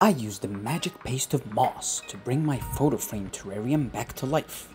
I use the magic paste of moss to bring my photo frame terrarium back to life.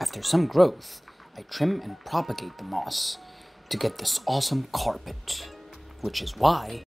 After some growth, I trim and propagate the moss to get this awesome carpet, which is why